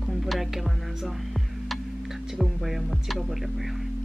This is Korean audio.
공부를 할 게 많아서 같이 공부해요. 한번 찍어보려고요.